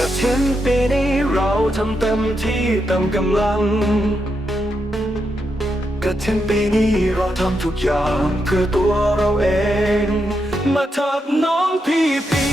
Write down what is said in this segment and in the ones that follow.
ระถินปีนี้เราทำเต็มที่เต็มกำลังกระถินปีนี้เราทำทุกอย่างเพื่อตัวเราเอง มาเถิดน้องพี่ปี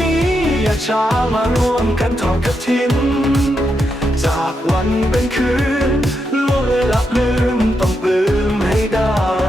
นี้ อย่าช้ามาร่วมกันทอดกระถิน จากวันเป็นคืนล่วงเลยลับลืมต้องปลื้มให้ได้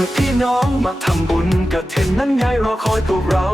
จะพี่น้องมาทำบุญกระเทนนั้นไงรอคอยพวกเรา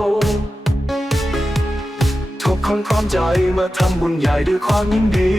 ทุกคนพร้อมใจมาทำบุญใหญ่ด้วยความยินดี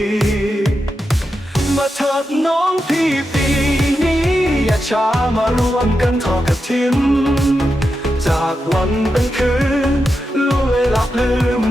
มาเถิดน้องพี่ปีนี้ อย่าช้ามาร่วมกันทอดกระถินจากวันเป็นคืนล่เลยหลับลืม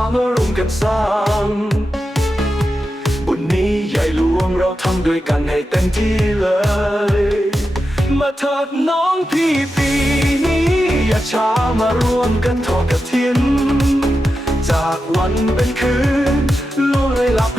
ามาร่วมกันสร้าง บุญนี้ใหญ่หลวงเราทำด้วยกันให้เต็มที่เลย มาเถิดน้องพี่ปีนี้ อย่าช้ามาร่วมกันทอดกระถิน จากวันเป็นคืนล่วงเลยหลับ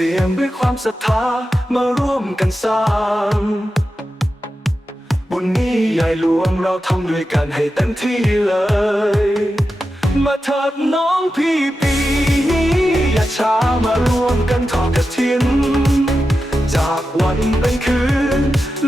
เปี่ยมด้วยความศรัทธามาร่วมกันสร้าง บุญนี้ใหญ่หลวงเราทำด้วยกันให้เต็มที่เลย มาเถิดน้องพี่ปีนี้ อย่าช้ามาร่วมกันทอดกระถิน จากวันเป็นคืน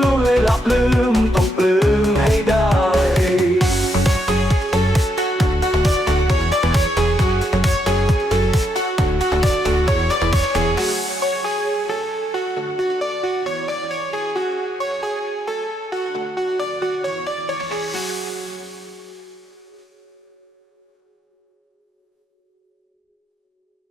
ล่เลยหลับลืมต้อง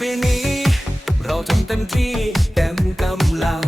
ปีนี้ เราทำเต็มที่เต็มกำลัง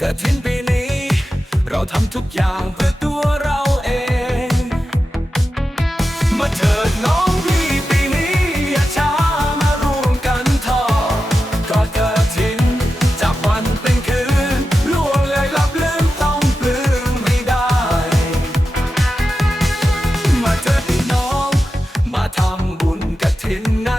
กระถินปีนี้ เราทำทุกอย่างเพื่อตัวเรา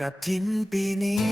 กระถินปีนี้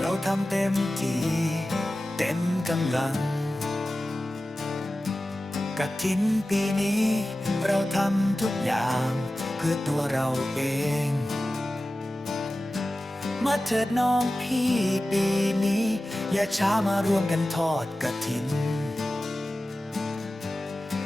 เราทำเต็มที่เต็มกำลังกระถินปีนี้ เราทำทุกอย่างเพื่อตัวเราเอง มาเถิดน้องพี่ปีนี้ อย่าช้ามาร่วมกันทอดกระถิน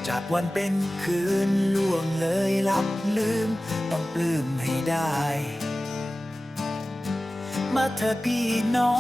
จากวันเป็นคืนล่วงเลยลับลืม ต้องปลื้มให้ได้ มาเธอพี่น้อ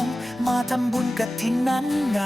ง มาทำบุญกับที่นั้นไง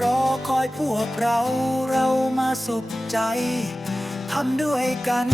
รอคอยพวกเราเรามาสุขใจทำด้วยกัน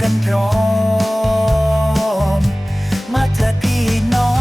กันพร้อม มาเถิดพี่น้อ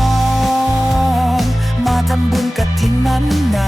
ง มาทำบุญกับที่นั้นไหน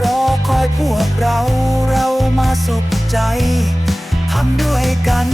รอคอยพวกเราเรามาสุขใจทำด้วยกัน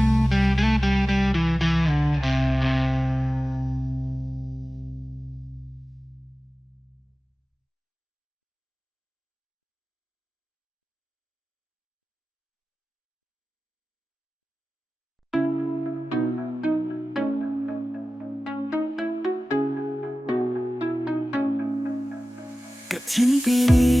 ถินปีนี้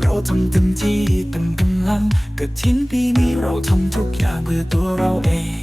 เราทำเต็มที่เต็มกำลังกระถินปีนี้เราทำทุกอย่างเพื่อตัวเราเอง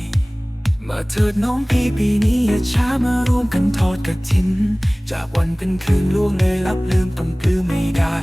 มาเถิดน้องพี่ปีนี้อย่าช้ามารวมกันทอดกระถิน จากวันเป็นคืนล่วงเลยรับลืมต้องปลื้มไม่ได้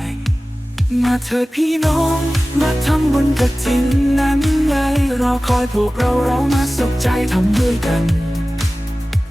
มาเถิดพี่น้อง มาทำบุญกระถินนั้นไงรอคอยพวกเราเรามาสุขใจทำด้วยกัน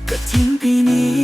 กระทิ้นปีนี้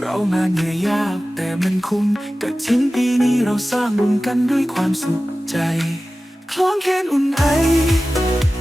เรามาเหนื่อยยาก มันคุ้มกระทิ้นปีนี้เราสร้างบุญกันด้วยความสุขใจ คล้องแขนอุ่นไอ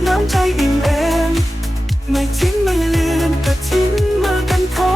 น้ำใจอิ่มเอมไม่ทิ้งไม่ลือนกระทิ้นมากันพอ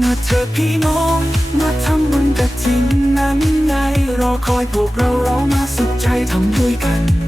มาเธอพี่น้อง มาทำบุญกระทิ้นนั้นไงรอคอยพวกเราเรามาสุขใจทำด้วยกัน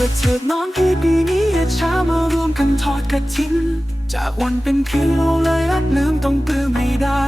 ปิดเถิดน้องพี่ปีนี้อย่าช้ามารวมกันทอดกระทิ้นจากวันเป็นคืนเราเลยรักลืมต้องปลื้มไม่ได้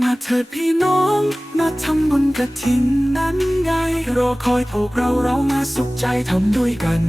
มาเถิดพี่น้องมาทำบุญกระทิ้นนั้นไงรอคอยพวกเราเรามาสุขใจทำด้วยกัน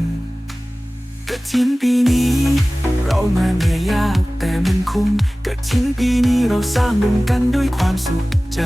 กระทิ้นปีนี้ เรามาเหนื่อยยากแต่มันคุ้มกระทิ้นปีนี้เราสร้างบุญกันด้วยความสุขใจ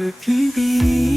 ือที่ปีนี้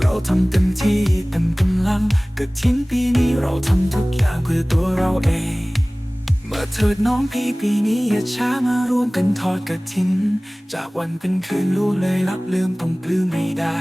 เราทำเต็มที่เต็มกำลังกระทิ้นปีนี้เราทำทุกอย่างเพื่อตัวเราเองมาเถิดน้องพี่ปีนี้อย่าช้ามารวมกันทอดกระถิน จากวันเป็นคืนรู้เลยรับลืมต้องปลื้มไม่ได้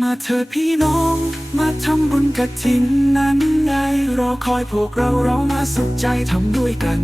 มาเถิดพี่น้อง มาทำบุญกระถินนั้นไงรอคอยพวกเราเรามาสุขใจทำด้วยกัน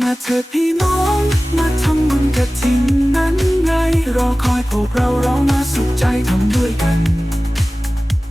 มาเถิดพี่น้อง มาทำ กระถินนั้นไง รอคอยพวกเราเรามาสุขใจทำด้วยกัน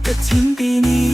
กระถินปีนี้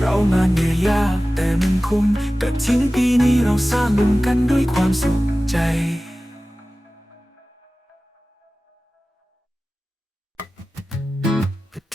เรามาเหนื่อยยากแต่มันคุ้มกระถินปีนี้เราสร้างบุญกันด้วยความสุขใจ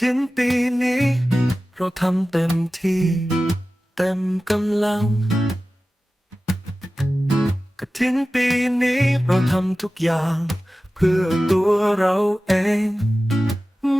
ถึงปีนี้ เราทำเต็มที่ เต็มกำลัง ก็ถึงปีนี้เราทำทุกอย่าง เพื่อตัวเราเอง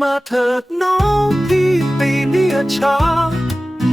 มาเถิดน้องที่ปีนี้อย่าช้า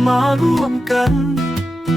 มาร่วมกัน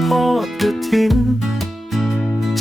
ทอดกระถิน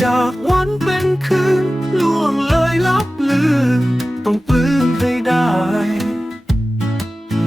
จากวันเป็นคืนล่วงเลยลับลืมต้องปลื้มให้ได้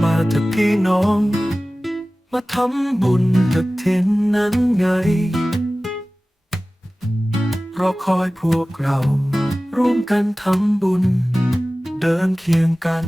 มาเถอะพี่น้อง มาทำบุญกระถินนั้นไง อคอยพวกเรา ร่วมกันทำบุญ เดินเคียงกัน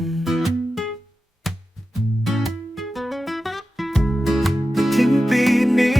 ถึงปีนี้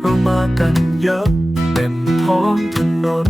เรามากันเยอะเต็มท้องถนน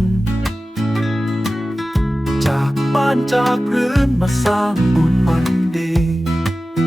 จากบ้านจากเรือนมาสร้างบุญมันดี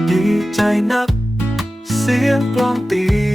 ดีใจนัก เสียงกลองตี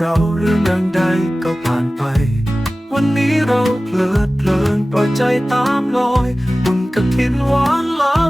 เราเรื่องดังใดก็ผ่านไป วันนี้เราเพลิดเพลินปล่อยใจตามลอยบุญกับทินหวานล้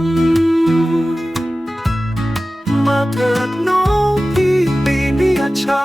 ำมาเถิดน้องที่ปีนี้อาช้า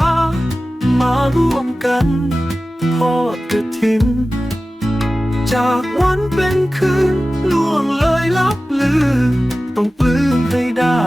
มาร่วมกันทอดกระถิน จากวันเป็นคืนล่วงเลยลับลืมต้องปลื้มให้ได้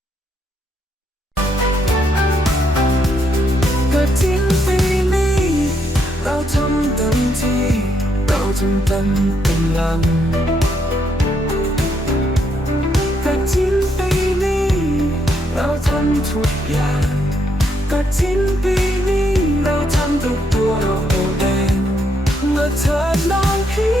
เมื่อเธอน้องพี่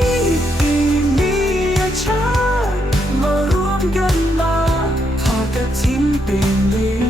ปีนี้อย่าช้ามารวมกันมาทอดกระทิ้งปีนี้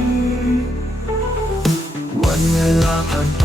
วันเวลาผ่านไป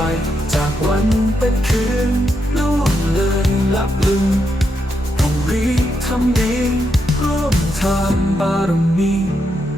จากวันเป็นคืนล่วงเลยลับลืมต้องรีบทำดีร่วมทานบารมี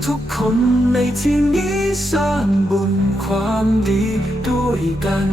ทุกคนในที่นี้สร้างบุญความดีด้วยกัน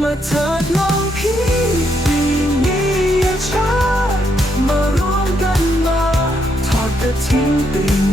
มาเถิดน้องพี่ มารวมกันมาทอดกระทิ้งปี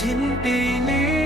ทิ้นปีนี้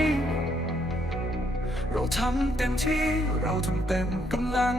เราทำเต็มที่เราทำเต็มกำลัง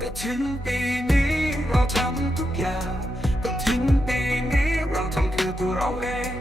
กระทิ้นปีนี้ เราทำทุกอย่างกระทิ้นปีนี้เราทำเพื่อตัวเราเอง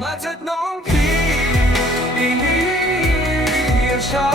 มาเถิดน้องพี่ปีนี้อย่าช้า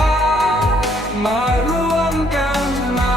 มาร่วมกันมา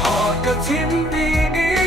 ทอดกระถินปีนี้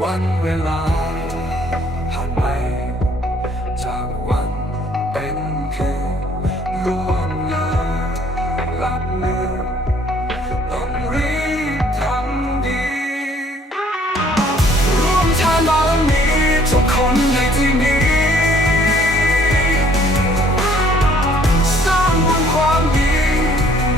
วันเวลา รั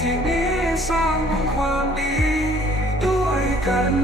ที่นี้สร้างความดีด้วยกัน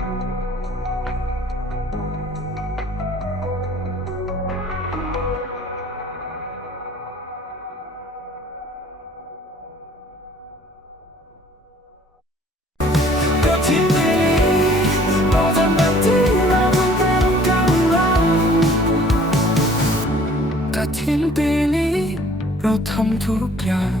ทุกอย่าง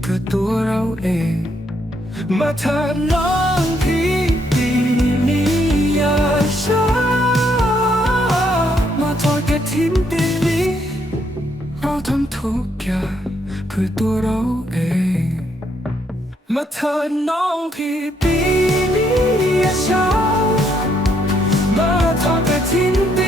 เพื่อตัวเราเอง มาเธอน้องพี่ปีนี้อย่าช้ามาทอดกระทิ้นปีนี้เราทำทุกอย่างเพื่อตัวเราเอง มาเธอน้องพี่ปีนี้อย่าช้ามาทอดกระทิ้นปี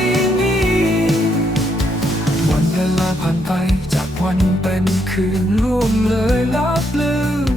คืนล่วงเลยลับลืม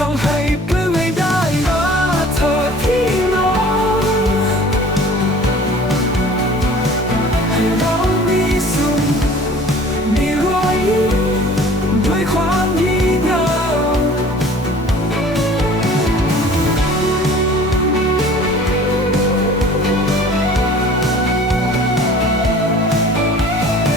ต้องให้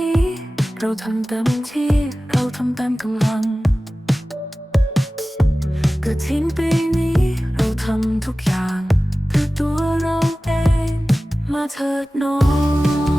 นี้ เราทำเต็มที่เราทำเต็มกำลังก็ทิ้งปีนี้ เราทำทุกอย่างเพื่อตัวเราเอง มาเถิดน้อง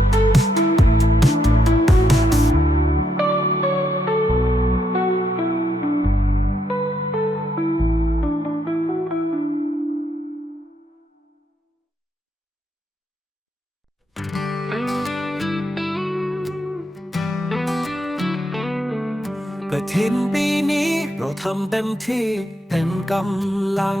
ทำเต็มที่เต็มกำลัง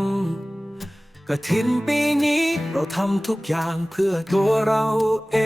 กระถินปีนี้เราทำทุกอย่างเพื่อตัวเราเอ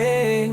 ง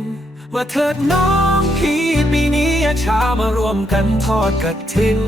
มาเถิดน้องพี่ปีนี้อาชามารวมกันทอดกระถิน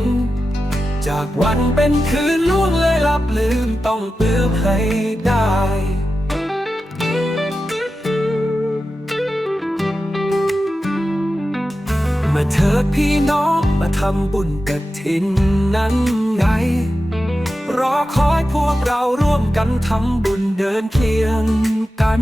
จากวันเป็นคืนล่วงเลยลับลืมต้องปลื้มให้ได้ มาเถิดพี่น้องมาทำบุญกฐินนั้นไง รอคอยพวกเราร่วมกันทำบุญเดินเคียงกัน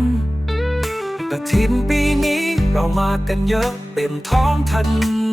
กระถินปีนี้เรามากันเยอะเต็มท้องถ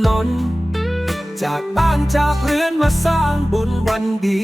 นน จากบ้านจากเรือนมาสร้างบุญวันดี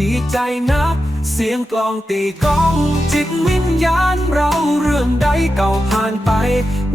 ดีใจนัก เสียงกลองตีกลองจิตวิญญาณเราเรื่องใดเก่าผ่านไป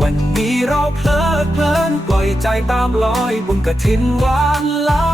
วันนี้เราเพลิดเพลินปล่อยใจตามลอยบุญกระถินหวานล้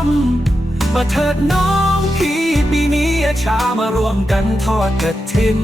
ำมาเถิดน้องพี่ปีนี้อย่าช้ามารวมกันทอดกระถิน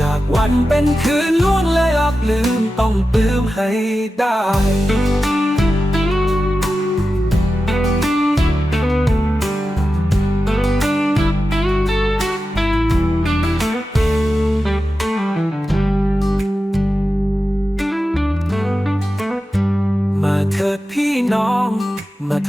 จากวันเป็นคืนล่วงเลยลับลืมต้องปลื้มให้ได้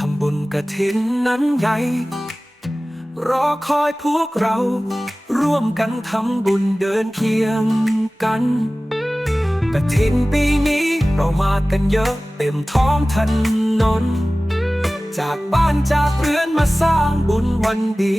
ทำบุญกระถินนั้นใหญ่ รอคอยพวกเรา ร่วมกันทำบุญเดินเคียงกันกระถินปีนี้เรามากันเยอะเต็มท้องถนน จากบ้านจากเรือนมาสร้างบุญวันดี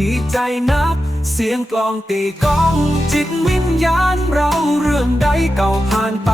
ดีใจนัก เสียงกลองตีกลอง จิตวิญญาณเราเรื่องใดเก่าผ่านไป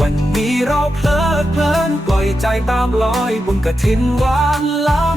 วันนี้เราเพลิดเพลินปล่อยใจตามลอยบุญกระถินหวานล้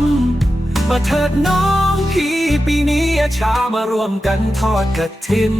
ำ มาเถิดน้องพี่ปีนี้อาชามารวมกันทอดกระถิน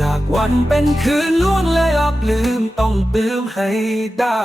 จากวันเป็นคืนล่วงเลยลับลืมต้องปลื้มให้ได้